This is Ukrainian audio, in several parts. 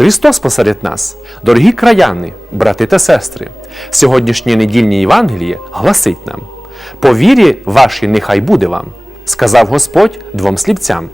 Христос посеред нас, дорогі краяни, брати та сестри, сьогоднішнє недільне Євангеліє гласить нам: по вірі вашій нехай буде вам, сказав Господь двом сліпцям,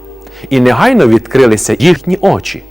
і негайно відкрилися їхні очі.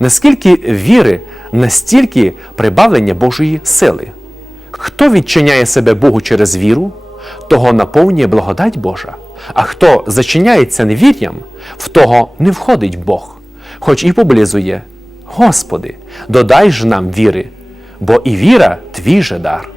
Наскільки віри, настільки прибавлення Божої сили. Хто відчиняє себе Богу через віру, того наповнює благодать Божа. А хто зачиняється невір'ям, в того не входить Бог, хоч і поблизу є. Господи, додай ж нам віри, бо і віра твій же дар.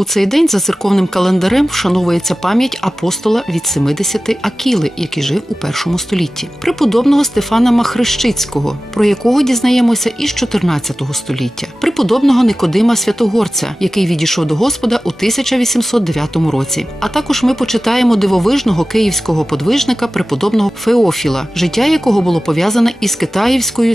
У цей день за церковним календарем вшановується пам'ять апостола від 70 Акіли, який жив у першому столітті, преподобного Стефана Махрещицького, про якого дізнаємося із 14 століття, преподобного Никодима Святогорця, який відійшов до Господа у 1809 році. А також ми почитаємо дивовижного київського подвижника преподобного Феофіла, життя якого було пов'язане із Китаївською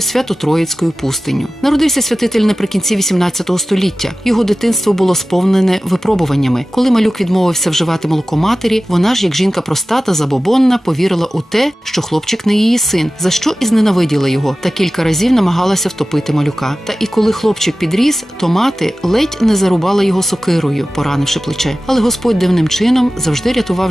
Свято-Троїцькою пустиню. Народився святитель наприкінці 18 століття. Його дитинство було сповнене випробуваннями. Коли малюк відмовився вживати молоко матері, вона ж, як жінка проста та забобонна, повірила у те, що хлопчик не її син, за що і зненавиділа його, та кілька разів намагалася втопити малюка. Та і коли хлопчик підріс, то мати ледь не зарубала його сокирою, поранивши плече. Але Господь дивним чином завжди рятував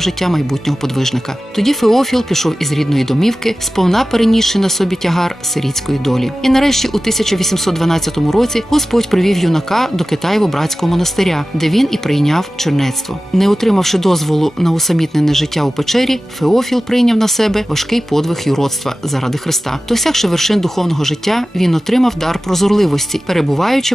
життя майбутнього подвижника. Тоді Феофіл пішов із рідної домівки, сповна перенісши на собі тягар сирітської долі. І нарешті, у 1812 році, Господь привів юнака до Китаєво-братського монастиря, де він і прийняв чернецтво. Не отримавши дозволу на усамітнене життя у печері, Феофіл прийняв на себе важкий подвиг юродства заради Христа. Досягши вершин духовного життя, він отримав дар прозорливості, перебуваючи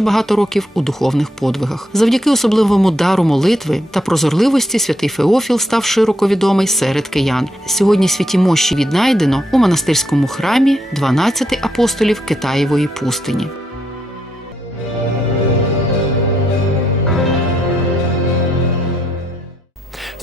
багато років у духовних подвигах. Завдяки особливому дару молитви та прозорливості святий Феофіл став широко відомий серед киян. Сьогодні святі мощі віднайдено у монастирському храмі 12 апостолів Китаєвої пустині.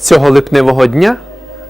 Цього липневого дня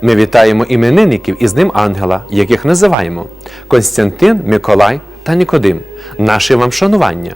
ми вітаємо іменинників і з ним ангела, яких називаємо Константин, Миколай та Нікодим. Наше вам шанування.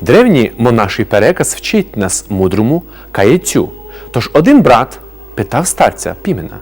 Древній монаший переказ вчить нас мудрому каяттю. Тож один брат питав старця Пімена: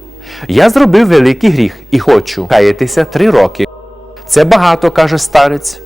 Я зробив великий гріх і хочу каятися три роки. Це багато, каже старець.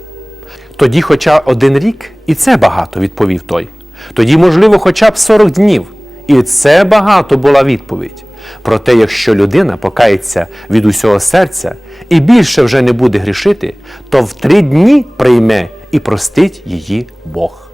Тоді, хоча один рік, і це багато, відповів той. Тоді, можливо, хоча б 40 днів. І це багато була відповідь. Проте, якщо людина покається від усього серця і більше вже не буде грішити, то в три дні прийме і простить її Бог.